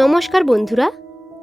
নমস্কার বন্ধুরা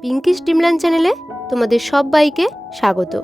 পিঙ্কি স্টিমল্যান্ড চ্যানেলে তোমাদের সবাইকে স্বাগত।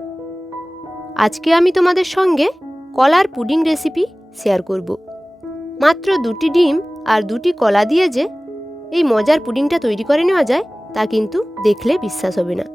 আজকে আমি তোমাদের সঙ্গে কলার পুডিং রেসিপি শেয়ার করব। মাত্র দুটি ডিম আর দুটি কলা দিয়ে যে এই মজার পুডিংটা তৈরি করে নেওয়া যায়, তা কিন্তু দেখলে বিশ্বাস হবে না।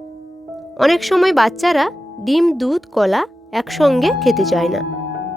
অনেক সময় বাচ্চারা ডিম, দুধ, কলা একসঙ্গে খেতে চায় না।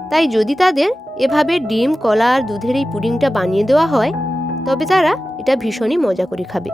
তাই যদি তাদের এভাবে ডিম, কলা আর দুধের এই পুডিংটা বানিয়ে দেওয়া হয়, তবে তারা এটা ভীষণই মজা করে খাবে।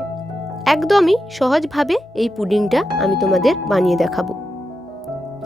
একদমই সহজভাবে এই পুডিংটা আমি তোমাদের বানিয়ে দেখাবো।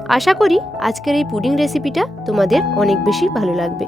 আশা করি আজকের এই পুডিং রেসিপিটা তোমাদের অনেক বেশি ভালো লাগবে।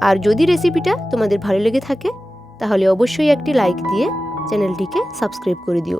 আর যদি রেসিপিটা তোমাদের ভালো লেগে থাকে, তাহলে অবশ্যই একটি লাইক দিয়ে চ্যানেলটিকে সাবস্ক্রাইব করে দিও।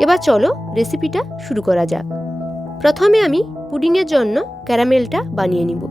এবার চলো রেসিপিটা শুরু করা যাক। প্রথমে আমি পুডিংয়ের জন্য ক্যারামেলটা বানিয়ে নিব।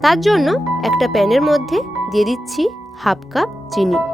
তার জন্য একটা প্যানের মধ্যে দিয়ে দিচ্ছি হাফ কাপ চিনি।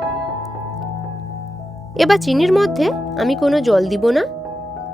এবার চিনির মধ্যে আমি কোনো জল দিব না।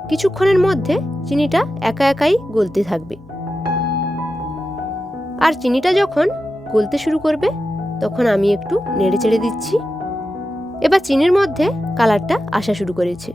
কিছুক্ষণের মধ্যে চিনিটা একা একাই গলতে থাকবে। আর চিনিটা যখন গলতে শুরু করবে, তখন আমি একটু নেড়ে চেড়ে দিচ্ছি। এবার চিনির মধ্যে কালারটা আসা শুরু করেছে।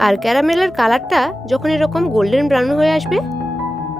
আর ক্যারামেলের কালারটা যখন এরকম গোল্ডেন ব্রাউন হয়ে আসবে,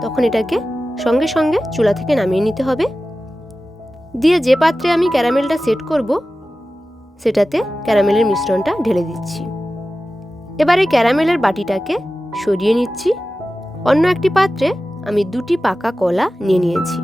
তখন এটাকে সঙ্গে সঙ্গে চুলা থেকে নামিয়ে নিতে হবে। দিয়ে যে পাত্রে আমি ক্যারামেলটা সেট করব সেটাতে ক্যারামেলের মিশ্রণটা ঢেলে দিচ্ছি। এবার ক্যারামেলের বাটিটাকে সরিয়ে নিচ্ছি। অন্য একটি পাত্রে আমি দুটি পাকা কলা নিয়ে নিয়েছি।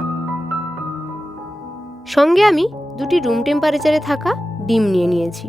সঙ্গে আমি দুটি রুম টেম্পারেচারে থাকা ডিম নিয়ে নিয়েছি।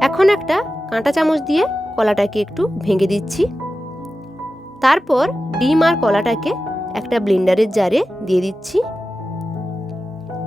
এখন একটা কাঁটা চামচ দিয়ে কলাটাকে একটু ভেঙে দিচ্ছি। তারপর ডিম আর কলাটাকে একটা ব্লেন্ডারের জারে দিয়ে দিচ্ছি।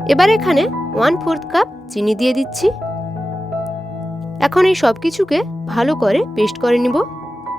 এবার এখানে ওয়ান ফোর্থ কাপ চিনি দিয়ে দিচ্ছি। এখন এই সব কিছুকে ভালো করে পেস্ট করে নিব।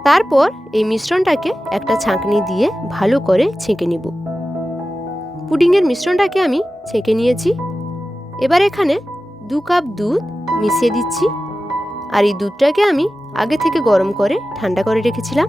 তারপর এই মিশ্রণটাকে একটা ছাঁকনি দিয়ে ভালো করে ছেঁকে নিব। পুডিংয়ের মিশ্রণটাকে আমি ছেঁকে নিয়েছি। এবার এখানে দু কাপ দুধ মিশিয়ে দিচ্ছি। আর এই দুধটাকে আমি আগে থেকে গরম করে ঠান্ডা করে রেখেছিলাম।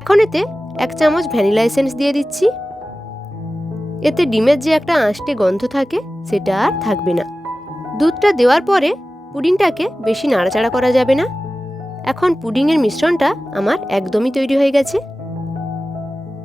এখন এতে এক চামচ ভ্যানিলা এসেন্স দিয়ে দিচ্ছি। এতে ডিমের যে একটা আঁশটে গন্ধ থাকে, সেটা আর থাকবে না। দুধটা দেওয়ার পরে পুডিংটাকে বেশি নাড়াচাড়া করা যাবে না। এখন পুডিংয়ের মিশ্রণটা আমার একদমই তৈরি হয়ে গেছে।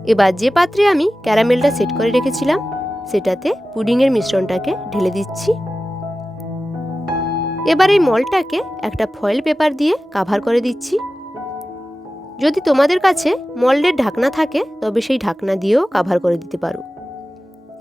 এবার যে পাত্রে আমি ক্যারামেলটা সেট করে রেখেছিলাম, সেটাতে পুডিংয়ের মিশ্রণটাকে ঢেলে দিচ্ছি। এবার এই মলটাকে একটা ফয়েল পেপার দিয়ে কাভার করে দিচ্ছি। যদি তোমাদের কাছে মল্ডের ঢাকনা থাকে, তবে সেই ঢাকনা দিয়েও কাভার করে দিতে পারো।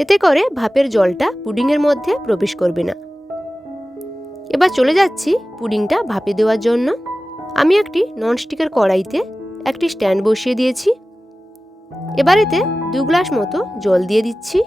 এতে করে ভাপের জলটা পুডিংয়ের মধ্যে প্রবেশ করবে না। এবার চলে যাচ্ছি পুডিংটা ভাপে দেওয়ার জন্য। আমি একটি ননস্টিকের কড়াইতে একটি স্ট্যান্ড বসিয়ে দিয়েছি। এবার এতে দু গ্লাস মতো জল দিয়ে দিচ্ছি।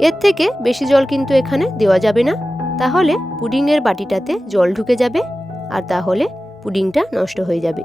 এর থেকে বেশি জল কিন্তু এখানে দেওয়া যাবে না। তাহলে পুডিংয়ের বাটিটাতে জল ঢুকে যাবে আর তাহলে পুডিংটা নষ্ট হয়ে যাবে।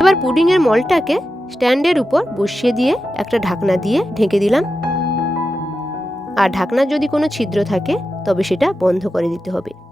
এবার পুডিংয়ের মলটাকে স্ট্যান্ডের উপর বসিয়ে দিয়ে একটা ঢাকনা দিয়ে ঢেকে দিলাম। আর ঢাকনার যদি কোনো ছিদ্র থাকে, তবে সেটা বন্ধ করে দিতে হবে।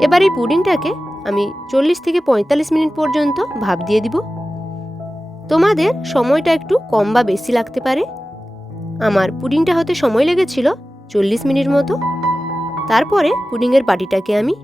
এবার এই পুডিংটাকে আমি চল্লিশ থেকে পঁয়তাল্লিশ মিনিট পর্যন্ত ভাপ দিয়ে দিব। তোমাদের সময়টা একটু কম বা বেশি লাগতে পারে। আমার পুডিংটা হতে সময় লেগেছিল চল্লিশ মিনিট মতো। তারপরে পুডিংয়ের বাটিটাকে আমি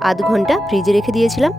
আধ ঘণ্টা ফ্রিজে রেখে দিয়েছিলাম।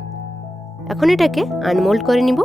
এখন এটাকে আনমোল্ড করে নিব।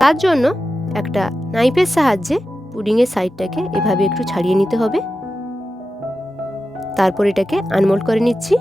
তার জন্য একটা নাইফের সাহায্যে পুডিংয়ের সাইডটাকে এভাবে একটু ছাড়িয়ে নিতে হবে। তারপর এটাকে আনমোল্ড করে নিচ্ছি।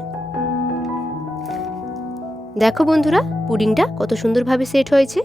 দেখো বন্ধুরা, পুডিংটা কত সুন্দরভাবে সেট হয়েছে।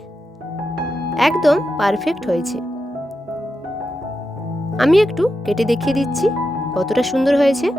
একদম পারফেক্ট হয়েছে। আমি একটু কেটে দেখিয়ে দিচ্ছি কতটা সুন্দর হয়েছে।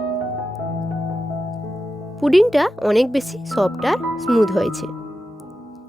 পুডিংটা অনেক বেশি সফট আর স্মুথ হয়েছে।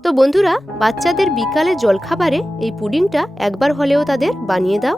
তো বন্ধুরা, বাচ্চাদের বিকালে জলখাবারে এই পুডিংটা একবার হলেও তাদের বানিয়ে দাও।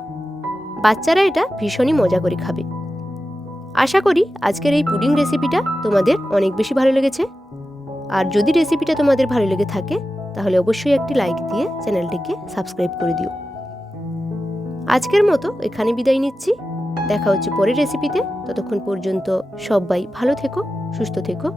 বাচ্চারা এটা ভীষণই মজা করে খাবে। আশা করি আজকের এই পুডিং রেসিপিটা তোমাদের অনেক বেশি ভালো লেগেছে। আর যদি রেসিপিটা তোমাদের ভালো লেগে থাকে, তাহলে অবশ্যই একটি লাইক দিয়ে চ্যানেলটিকে সাবস্ক্রাইব করে দিও। আজকের মতো এখানে বিদায় নিচ্ছি। দেখা হচ্ছে পরের রেসিপিতে ততক্ষণ পর্যন্ত সবাই ভালো থেকো, সুস্থ থেকো।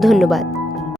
ধন্যবাদ।